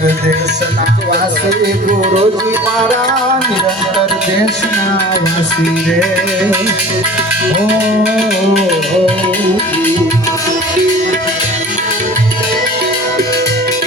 દેશના વાસી ગુરુજી મારા નિરંતર દેશના વાસી રે.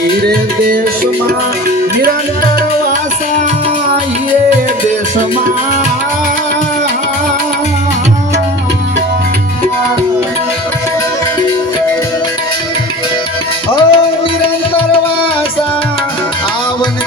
ઈરે દેશમાં નિરંતર વાસા દેશમાં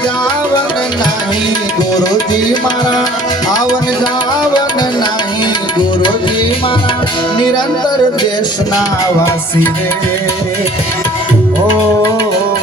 જાવન નહીં ગુરુજી મારા. આવન જાવન નહીં ગુરુજી મારા. નિરંતર દેશના વાસી રે. ઓ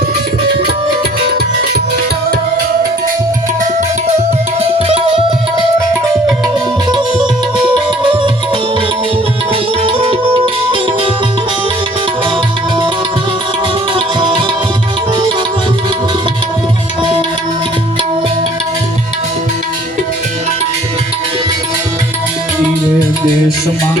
દેશમાં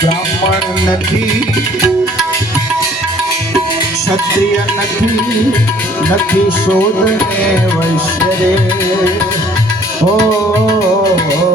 બ્રાહ્મણ નથી ક્ષત્રિય નથી નથી શોધ ને વૈશ્ય રે ઓ હો હો!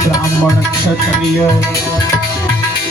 બ્રાહ્મણ ક્ષત્રિય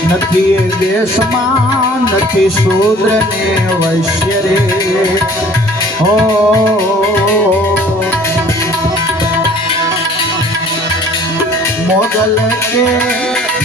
નથી એ દેશમાં નથી શૂદ્ર ને વૈશ્ય રે ઓ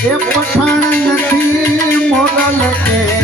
એ પઠાણ નથી મોગલ કે.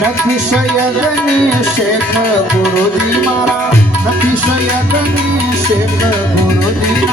નથી સૈયદની શેખ ગુરુજી મારા. શેખ ગુરુજી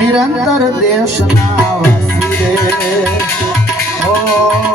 નિરંતર દેશના વસી રે. ઓ,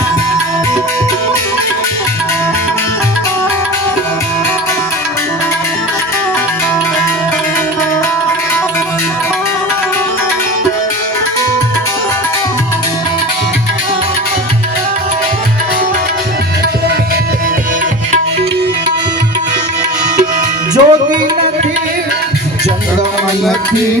નથી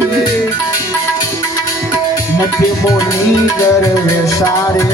નથી મોની ગરવે સારે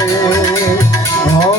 હો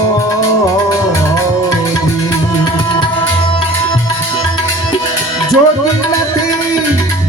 જોગી નથી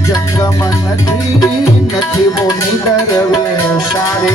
જંગમ નથી નથી મોની ગરવે સારે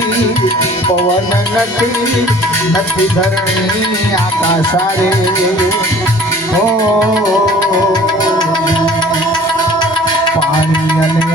નથી, પવન નથી નથી ધરણી આકાશારે. ઓ પાણી અને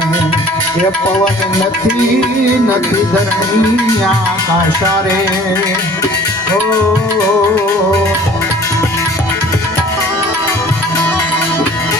એ પવન નથી નથી ધરણી આકાશારે. ઓ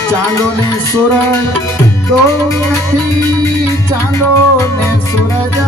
ચાંદો ને સૂરજ તો નથી ચાંદો ને સૂરજ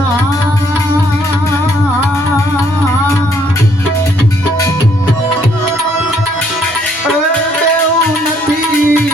એવું નથી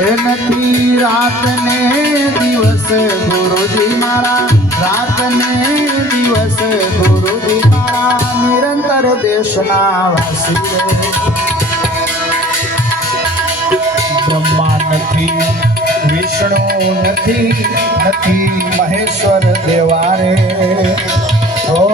એ નથી રાત ને દિવસ ગુરુજી મારા રાત ને દિવસ ગુરુજી મારા નિરંતર દેશના વાસી રે બ્રહ્મા નથી વિષ્ણુ નથી નથી મહેશ્વર દેવારે ઓ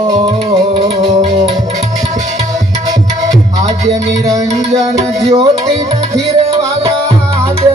આજે નિરંજન જ્યોતિ નથી રે વાલા આજે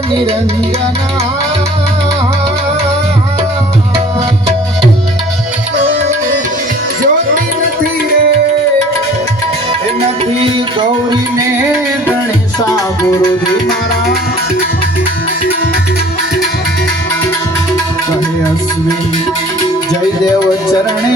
જ્યોતિ નથી રે એ નથી ગૌરીને ગણેશા ગુરુજી મારા ચરણે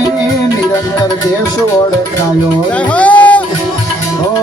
નિરંતર દેશ ઓળખાયો હો!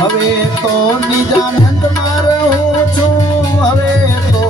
હવે તો નિજાનંદમાં રહું છું. હવે તો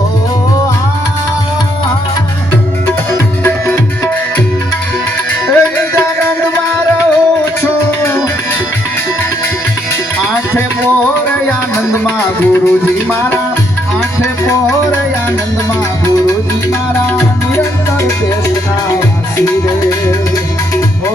નિજાનંદ રહું છું. આઠે પોર આનંદમાં ગુરુજી મારા આઠે પોર આનંદમાં ગુરુજી મારા નિરંતર દેશના વાસી રે. ઓ